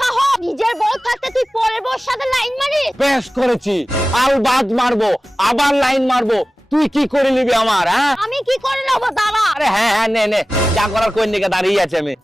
সাহস! নিজের বউ থাকতে তুই পরের বউর সাথে লাইন মারিস? বেশ করেছি। আল বাদ মারবো আবার লাইন মারবো। তুই কি করে নিবি আমার হ্যাঁ? আমি কি করে নেব দাঁড়া আরে হ্যাঁ হ্যাঁ নে নে। যা করার কোন দিকে দাঁড়িয়ে আছে আমি।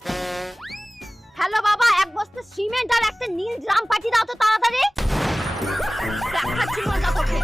হ্যালো বাবা এক বস্তা সিমেন্ট আর একটা নীল ড্রাম পাঠিয়ে দাও তো তাড়াতাড়ি। দেখাচ্ছি মজা তোকে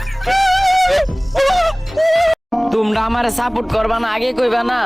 তোমরা আমার সাপোর্ট করবা না আগে কইবা না।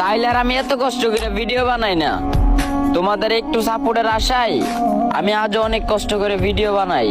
তাইলে আর আমি এত কষ্ট করে ভিডিও বানাই না। তোমাদের একটু সাপোর্টের আশায় আমি আজও অনেক কষ্ট করে ভিডিও বানাই।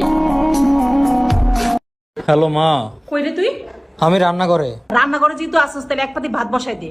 হ্যালো মা। কই রে তুই? আমি রান্না করে রান্না করে যেহেতু আসছিস তাহলে এক পাতি ভাত বসাই দে।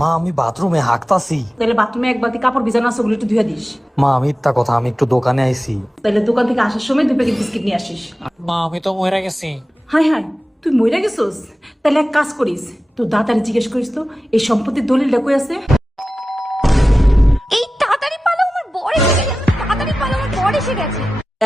মা আমি বাথরুমে হাঁকতাছি। তাহলে বাথরুমে এক বাতি কাপড় ভিজানো আছে ওগুলো একটু ধুয়ে দিস। মা আমি ইত্যা কথা আমি একটু দোকানে আইছি। তাহলে দোকান থেকে আসার সময় দুই প্যাকেট বিস্কিট নিয়ে আসিস। মা আমি তো মরে গেছি। হাই হাই তুই মইরা গেছিস? তাহলে এক কাজ করিস তো দাদারে জিজ্ঞেস করিস তো এই সম্পত্তির দলিলটা কই আছে?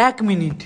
এক মিনিট।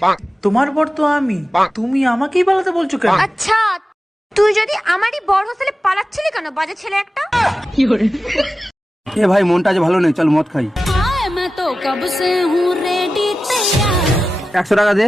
তোমার বর তো আমি। তুমি আমাকেই পালাতে বলছো কেন? আচ্ছা তুই যদি আমারই বর হোস্টেলে পালাচ্ছিলি কেন বাজে ছেলে একটা? এ ভাই মনটা যে ভালো নেই চল মদ খাই। একশো টাকা দে।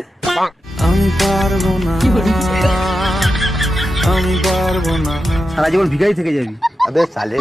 সারা জীবন ভিখারি থেকে যাবি। আবে সালে।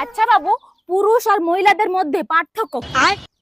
আচ্ছা বাবু পুরুষ আর মহিলাদের মধ্যে পার্থক্য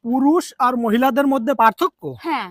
পুরুষ আর মহিলাদের মধ্যে পার্থক্য? হ্যাঁ।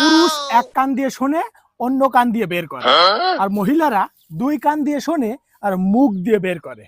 পুরুষ এক কান দিয়ে শোনে অন্য কান দিয়ে বের করে। আর মহিলারা দুই কান দিয়ে শোনে আর মুখ দিয়ে বের করে।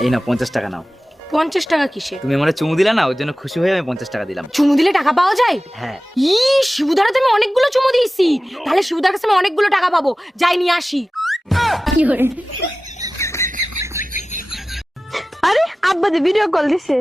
এই না পঞ্চাশ টাকা নাও। পঞ্চাশ টাকা কিসে তুমি আমার চুমু দিলা না ওর জন্য খুশি হয়ে আমি পঞ্চাশ টাকা দিলাম। চুমু দিলে টাকা পাওয়া যায়? হ্যাঁ। ই শিবুদারা তো আমি অনেকগুলো চুমু দিয়েছি। তাহলে শিবুদার কাছে আমি অনেকগুলো টাকা পাবো। যাই নিয়ে আসি। আরে আব্বা যে ভিডিও কল দিছে।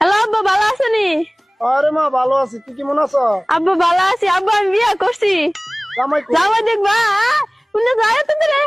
হ্যালো আব্বা ভালো আছেনি? আরে মা ভালো আছি। তুই কেমন আছো? আব্বা ভালো আছি। আব্বা আমি বিয়ে করছি। জামাই দেখবা তুমি যায় তো রে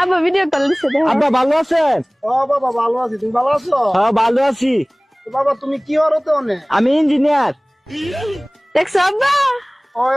আব্বা ভিডিও কল দিছে দেখো। আব্বা ভালো আছেন? ও বাবা ভালো আছি। তুমি ভালো আছো? হ্যাঁ ভালো আছি। বাবা তুমি কি আর হতে অনে আমি ইঞ্জিনিয়ার দেখছ আব্বা?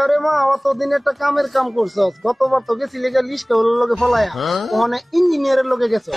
আরে মা অতদিন একটা কামের কাম করছস গতবার তো গেছিলি গা লিস্টে হলো লগে ফলায়া। ওখানে ইঞ্জিনিয়ারের লগে গেছো।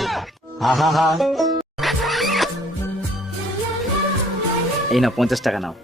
এই না পঞ্চাশ টাকা নাও।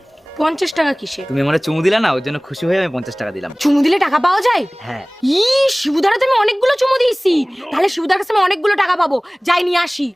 পঞ্চাশ টাকা কিসে তুমি আমার চুমু দিলা না ওর জন্য খুশি হয়ে আমি পঞ্চাশ টাকা দিলাম। চুমু দিলে টাকা পাওয়া যায়? হ্যাঁ। ই শিবুদারা তো আমি অনেকগুলো চুমু দিয়েছি। তাহলে শিবুদার কাছে আমি অনেকগুলো টাকা পাবো। যাই নিয়ে আসি।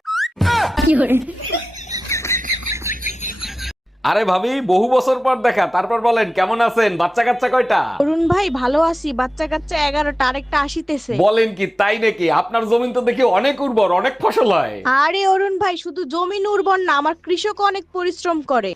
আরে ভাবি বহু বছর পর দেখা তারপর বলেন কেমন আছেন? বাচ্চা কাচ্চা কয়টা? অরুণ ভাই ভালো আছি। বাচ্চা কাচ্চা এগারোটা আরেকটা আসিতেছে। বলেন কি তাই নাকি? আপনার জমিন তো দেখি অনেক উর্বর অনেক ফসল হয়। আরে অরুণ ভাই শুধু জমিন উর্বর না আমার কৃষক অনেক পরিশ্রম করে।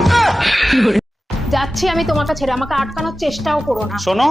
যাচ্ছি আমি তোমাকে ছেড়ে আমাকে আটকানোর চেষ্টাও করো না। শোনো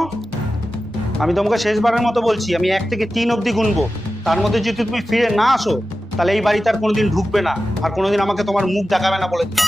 আমি তোমাকে শেষবারের মতো বলছি আমি এক থেকে তিন অবধি গুনবো। তার মধ্যে যদি তুমি ফিরে না আসো তাহলে এই বাড়িতে আর কোনোদিন ঢুকবে না আর কোনোদিন আমাকে তোমার মুখ দেখাবে না বলে দিলাম।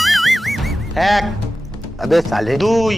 এক আবে সালে। দুই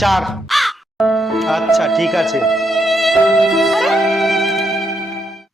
চার। আচ্ছা ঠিক আছে।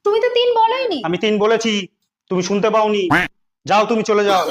তুমি তো তিন বলোইনি। আমি তিন বলেছি তুমি শুনতে পাওনি। যাও তুমি চলে যাও।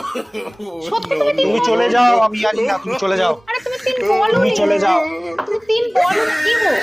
সত্যি তুমি তিন তুমি চলে যাও আমি জানি না তুমি চলে যাও। আরে তুমি তিন বলো তুমি চলে যাও। তুমি তিন বলো কি গো?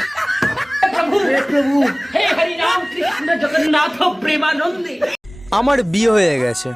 আমার বিয়ে হয়ে গেছে।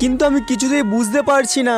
কিন্তু আমি কিছুতেই বুঝতে পারছি না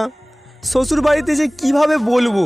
শ্বশুর বাড়িতে যে কীভাবে বলব?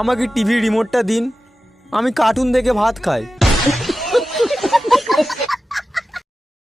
আমাকে টিভি রিমোটটা দিন আমি কার্টুন দেখে ভাত খাই।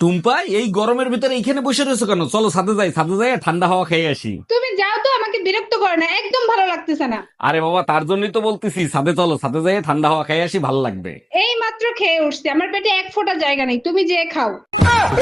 টুম্পা এই গরমের ভিতরে এইখানে বসে রয়েছো কেন চলো ছাদে যাই ছাদে যাই ঠান্ডা হাওয়া খেয়ে আসি তুমি যাও তো আমাকে বিরক্ত করে না একদম ভালো লাগতেছে না আরে বাবা তার জন্যই তো বলতেছি ছাদে চলো ছাদে যাই ঠান্ডা হাওয়া খাই আসি ভালো লাগবে এই মাত্র খেয়ে উঠছি আমার পেটে এক ফোঁটা জায়গা নেই তুমি যে খাও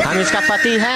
हम इसका पति है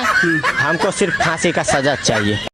हमको सिर्फ फांसी का सजा चाहिए